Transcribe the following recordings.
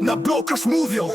Na blokach mówią.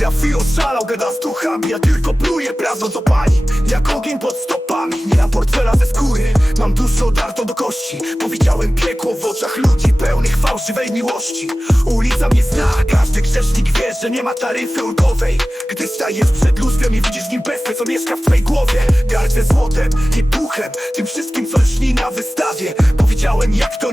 Rafi oszalał, gada z duchami Ja tylko pluję prawdą do pani. Jak ogień pod stopami Nie mam portfela ze skóry. Mam duszę odartą do kości. Bo widziałem piekło w oczach ludzi Pełnych fałszywej miłości. Ulica mnie zna Każdy grzesznik wie, że nie ma taryfy ulgowej. Gdy stajesz przed lustrem i widzisz nim bestę Co mieszka w twej głowie. Gardzę złotem i puchem Tym wszystkim, co lśni na wystawie. Bo widziałem jak to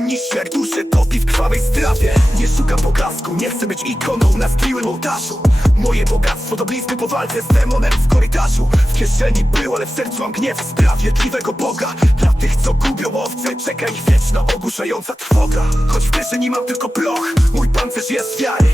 niszczy Jak duszę topi w krwawej strawie. Nie szukam poklasku, nie chcę być ikoną na zgniłym ołtarzu bogactwo to blizny po walce z demonem w korytarzu. W kieszeni był, ale w sercu mam gniew. Sprawiedliwego Boga Dla tych, co gubią owce. Czeka ich wieczna, ogłuszająca trwoga. Choć w kieszeni mam tylko proch Mój pancerz jest wiary.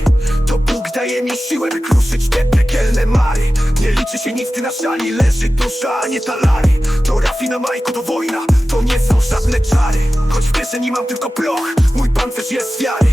To daje mi siłę, by kruszyć te piekielne mary. Nie liczy się nic, gdy na szali leży dusza, a nie talary. To rafina majku, to wojna To nie są żadne czary. Choć w kieszeni mam tylko proch Mój pancerz jest wiary.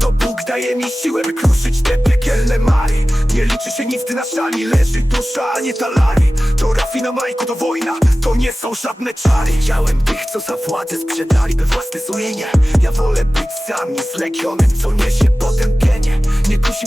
To Bóg daje mi siłę, by kruszyć te piekielne mary. Nie liczy się nic, gdy na szali leży dusza, a nie talary. To rafina majku, to wojna To nie są żadne czary. Chciałem tych, co za władzę sprzedaliby własne sumienie. Ja wolę być sami z legionem, co niesie potępienie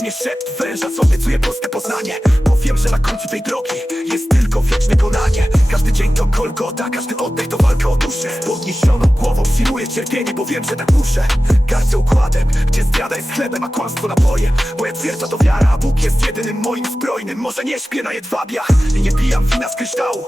Nie szept węża, co obiecuje proste poznanie. Bo wiem, że na końcu tej drogi jest tylko wieczne konanie. Każdy dzień to Golgota, każdy oddech to walka o duszę. Podniesioną głową siluję cierpienie, bo wiem, że tak muszę. Gardzę układem, gdzie zdrada jest chlebem, a kłamstwo napojem Moja twierdza to wiara, a Bóg jest jedynym moim zbrojnym. Może nie śpię na jedwabiach i nie pijam wina z kryształu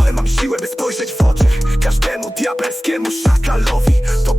Ale mam siłę, by spojrzeć w oczy Każdemu diabelskiemu szakalowi. To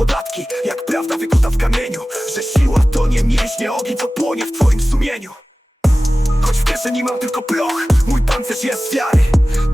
podatki Jak prawda wykuta w kamieniu Że siła to nie mięśnie, ogień co płonie w twoim sumieniu. Choć w kieszeni mam tylko proch Mój pancerz jest wiary.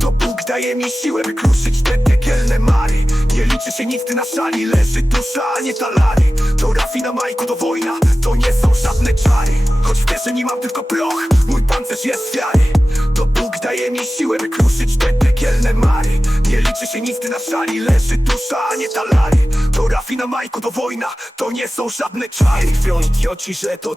To Bóg daje mi siłę, by kruszyć te piekielne mary. Nie liczy się nic, gdy na szali leży dusza, a nie talary. To rafina majku, to wojna To nie są żadne czary. Choć w kieszeni mam tylko proch Mój pancerz jest wiary. To Bóg daje mi siłę, by kruszyć te piekielne mary. Nie liczy się nic, gdy na szali leży dusza, a nie talary. To rafina majku, to wojna To nie są żadne czary. Krwią idioci, że to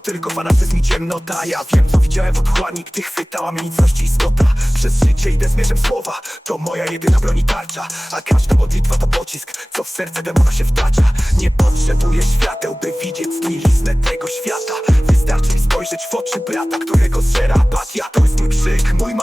tylko fanatyzm i ciemnota. Ja wiem, co widziałem w otchłani, gdy chwytała mnie nicość i istota. Przez życie idę z mieczem słowa To moja jedyna broń i tarcza. A każda modlitwa to pocisk, co w serce demona się wtacza. Nie potrzebuję świateł, by widzieć zgniliznę tego świata. Wystarczy mi spojrzeć w oczy brata, którego zżera apatia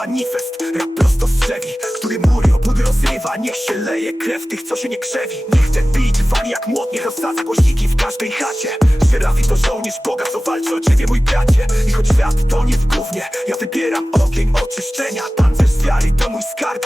manifest Rap prosto z drzewi, który mury obudy rozrywa. Niech się leje krew tych, co się nie krzewi. Niech ten beat wali jak młot, niech rozsadza głośniki w każdej chacie. Żerafi to żołnierz Boga, co walczy o ciebie mój bracie. I choć świat to nie w gównie, ja wybieram ogień oczyszczenia. Pancerz z wiary to mój skarb,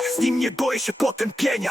nie boję się potępienia.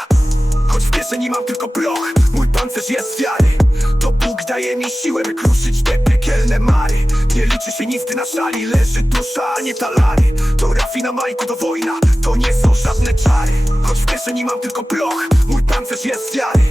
Choć w kieszeni mam tylko proch, mój pancerz jest wiary. To Bóg daje mi siłę, by kruszyć te piekielne mary. Nie liczy się nic, gdy na szali leży dusza, a nie talary. To rafina majku, to wojna, to nie są żadne czary. Choć w kieszeni mam tylko proch, mój pancerz jest wiary.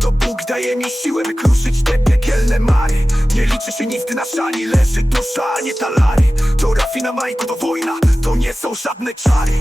To Bóg daje mi siłę, by kruszyć te piekielne mary. Nie liczy się nic, gdy na szali leży dusza, a nie talary. To rafina majku, to wojna, to nie są żadne czary